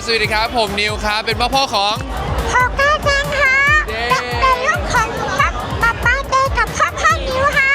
สวัสดีครับ ผมนิวครับ เป็นพ่อพ่อของขอก้าจังค่ะเย้เป็นลูกของพ่อป๊าป้าเดย์กับพ่อพ่อนิวค่ะ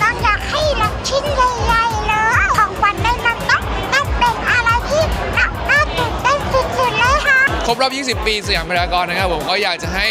ต้องอยากให้รักชิ้นใหญ่ๆเลยของขวัญในนั้นต้องต้องเป็นอะไรที่น่าน่าตื่นเต้นสุดๆเลยค่ะครบรอบ 20 ปีสยามพารากอนนะครับผมก็อยากจะให้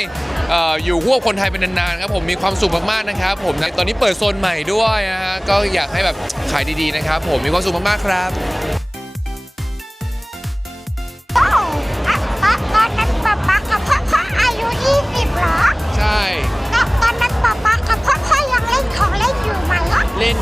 เอ่ออยู่คู่กับคนไทยเป็นนานๆครับผมมีความสุขมากๆนะครับผมตอนนี้เปิดโซนใหม่ด้วยนะฮะก็อยากให้แบบขายดีๆนะครับผมมีความสุขมากๆครับ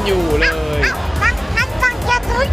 อยู่เลยมันงั้นต้องจะซื้อ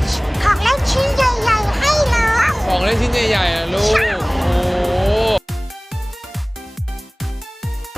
ของเล่นชิ้นใหญ่ๆให้เลยของเล่นชิ้นใหญ่ๆอะลูกโอ้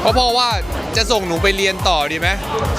เพราะพ่อว่าจะส่งหนูไปเรียนต่อดีไหม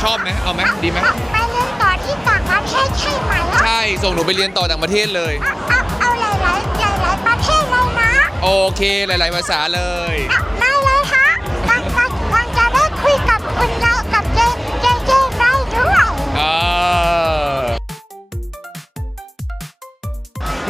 ชอบไหมเอาไหมดีไหมไปเรียนต่อที่ต่างประเทศใช่ไหมล่ะใช่ส่งหนูไปเรียนต่อต่างประเทศเลยเอาเอาหลายๆหลายๆประเทศเลยนะโอเคหลาย ๆ ภาษาเลย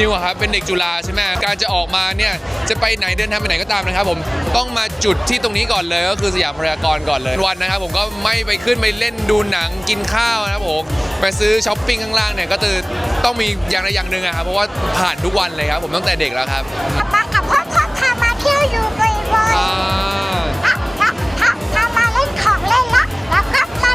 นิวอะครับเป็นเด็กจุฬาใช่ไหมการจะออกมาเนี่ยจะไปไหนเดินทางไปไหนก็ตามนะครับผมต้องมาจุดที่ตรงนี้ก่อนเลยก็คือสยามพารากอนก่อนเลยวันนะครับผมก็ไม่ไปขึ้นไปเล่นดูหนังกินข้าวนะครับผมไปซื้อช้อปปิ้งข้างล่างเนี่ยก็คือต้องมีอย่างใดอย่างหนึ่งอะครับเพราะว่าผ่านทุกวันเลยครับผมตั้งแต่เด็กแล้วครับป๊าป๊ากับพ่อพ่อพามาเที่ยวอยู่บ่อยๆ อ่า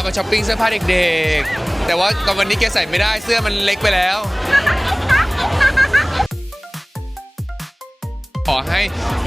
มามาช้อปปิ้งเสื้อผ้าเด็กๆ แต่ว่าตอนวันนี้แกใส่ไม่ได้เสื้อมันเล็กไปแล้ว ขอให้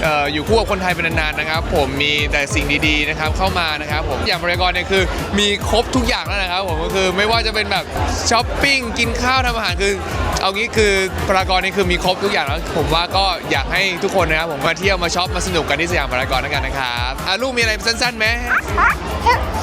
เอ่ออยู่คู่กับคนไทยเป็นนานๆนะครับ ผมมีแต่สิ่งดีๆนะครับเข้ามานะครับผมอย่างบริกรเนี่ยคือมีครบทุกอย่างแล้วนะครับผมก็คือไม่ว่าจะเป็นแบบช้อปปิ้งกินข้าวทำอาหารคือเอางี้คือพารากอนนี่คือมีครบทุกอย่างแล้วผมว่าก็อยากให้ทุกคนนะครับผมมาเที่ยวมาช็อปมาสนุกกันที่สยามพารากอนแล้วกันนะครับอะลูกมีอะไรสั้นๆไหม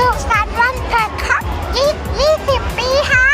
สุขสันต์วันเกิดครับยี่ยี่สิบปีฮะ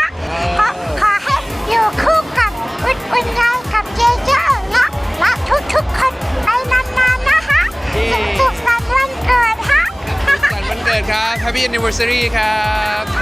ขอขอให้อยู่คู่กับคุณคุณยายกับเจเจและและทุกทุกๆคนไปนานๆนะคะสุขสุขสันต์วันเกิดฮะ สุขสันต์วันเกิดครับ Happy Anniversary ครั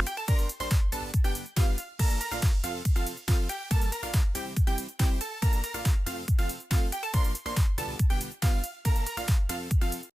บ